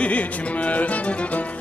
içme.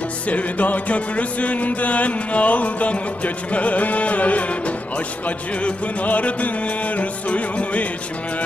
Sevda köprüsünden aldanıp geçme. Aşk acı pınardır suyunu içme.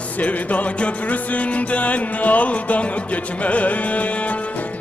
Sevda köprüsünden aldanıp geçme.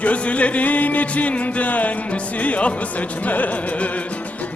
Gözlerin içinden siyah seçme.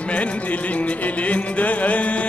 Mendilin elinde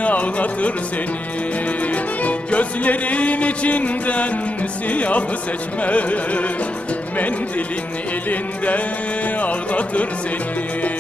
ağlatır seni Gözlerin içinden siyah seçme. Mendilin elinde ağlatır seni.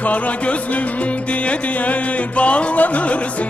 Kara gözlüm diye diye bağlanırsın.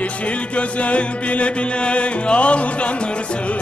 Yeşil göze bile bile aldanırsın.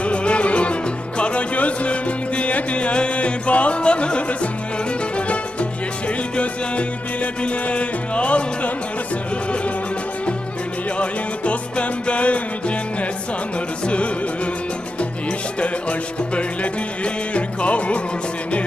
Kara gözlüm diye diye bağlanırsın Göze bile bile aldanırsın. Dünyayı toz pembe cennet sanırsın. İşte aşk böyledir kavurur seni.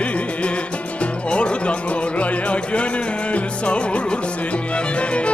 Oradan oraya gönül savurur seni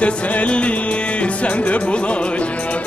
teselli sende bulacak.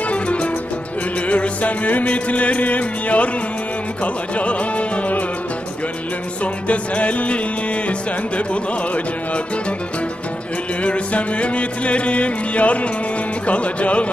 Ölürsem ümitlerim yarım kalacak. Gönlüm son teselli sende bulacak. Ölürsem ümitlerim yarım kalacak.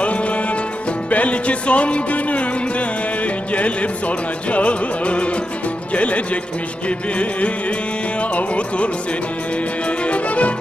Belki son günümde gelip soracak. Gelecekmiş gibi avutur seni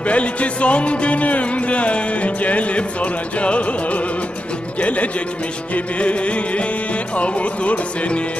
Belki son günümde gelip soracak Gelecekmiş gibi avutur seni.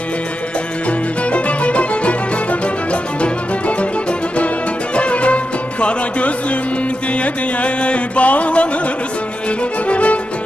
Kara gözlüm diye diye bağlanırsın.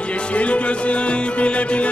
Yeşil göze bile bile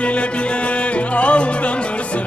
bile bile aldanırsın.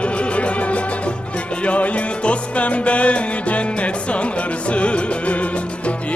Dünyayı toz pembe cennet sanırsın.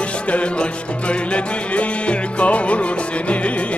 İşte aşk böyledir kavurur seni.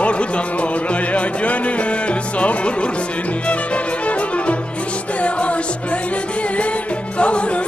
Oradan oraya gönül savurur seni. İşte aşk böyledir kavurur